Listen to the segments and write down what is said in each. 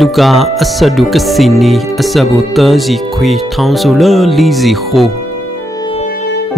လူကအဆဒုကစီနီအဆဘူတဇီခွေထောင်းဆိုလလီဇီခို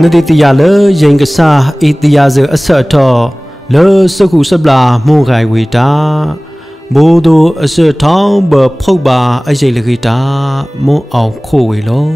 နဒီတရလရင်ကစားအေတရဇအဆထောလောစခုစပလာမွန်ခိုင်ဝေတာဘိုးတို့အစထောင်းဘဖုတ်ပါအရေးလခိတာမွန်အောင်ခိုဝေလော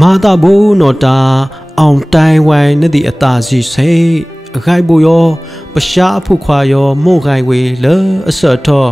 မာတာဘိုးနော်တာအောင်တိုင်ဝိုင်နဒီအတာစီစိအခိုင်ဘူယောပရှားအဖုခွာယောမွန်ခိုင်ဝေလောအစထော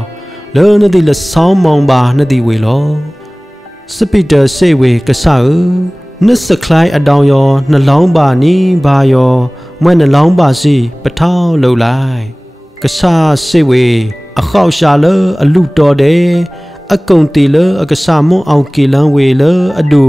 လောနဒီလဆောင်းမောင်ပါနဒီဝေလောစပီတာစေဝေကဆာနစ်စကလိုက်အတောင်ယောနှလောင်းပါနီဘာယောမွဲ့နှလောင်းပါစီပထောင်းလှုပ်လိုက်ကဆာစေဝေအခောက်ရှာလအလူတော်တယ်အကုံတီလအကဆာမွန်အောင်ကီလန်ဝေလအဒူ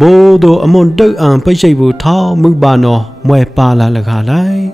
ဘိုးတို့အမွန်တုတ်အံပိတ်ရှိဘူးထောင်းမှုပါနော်မွဲပါလာလခါလိုက်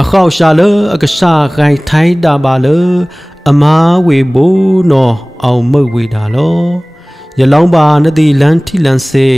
အခောက်ရှာလအကဆာခိုင်ထိုင်းတာပါလ အမားဝေဘိုးနော်အောင်မုတ်ဝေတာလောရလောင်းပါနတိလန်ထီလန်စေ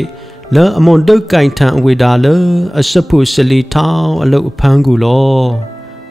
လောအမွန်တုတ်ကင်ထန်အဝေတာလောအစဖုရှလီထောင်းအလုတ်အဖန်းကူလော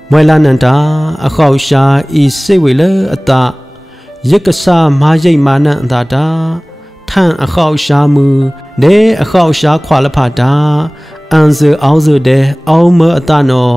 မွဲလာနန္တာအခောက်ရှာဤစေဝေလအတယက္ကဆာမာရိတ်မာနအတာတာထန်အခောက်ရှာမူနေအခောက်ရှာခွာလဖတာ အန်ဇအောဇတဲ့အောမအတနော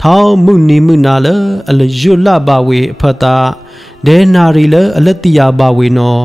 ထောင်းမှုနီမှုနာလအလယွလဘဝေအဖတာဒေနာရီလအလတိယဘဝေနော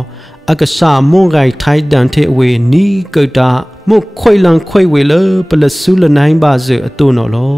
အကဆာမွန်ဂိုင်ထိုင်တန်ထေအဝေနီကုတ်တာမုခွိလန်ခွိဝေလပလဆူလနိုင်ပါဇအတုနော်လော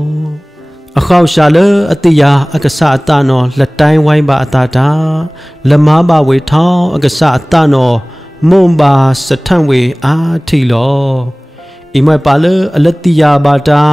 အခောက်ရှာလအတိယာအကဆာအတနောလက်တိုင်းဝိုင်းပါအတာတာလမဘဝေထောင်းအကဆာအတနောမွန်ပါစထန့်ဝေအာထီလော အိမပါလအလတိယာဘာတာ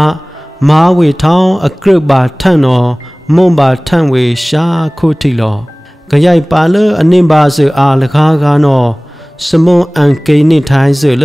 မာဝေထောင်းအကရဘာထန့်နောမွန်ပါထန့်ဝေရှာခုထီလောကြရိုက်ပါလအနင်ပါစအာလခါကားနောစမွန်အန်ကိနိထိုင်းစလ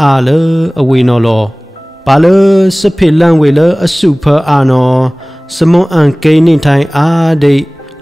အာလအဝေနော်လောပါလစဖိလန်ဝေလအစုဖအာနောစမွန်အန်ကိနိထိုင်းအာဒိ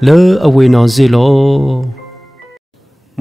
လေအဝေနော်စီလော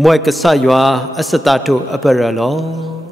မွဲကဆယွာအစတတုအပရလော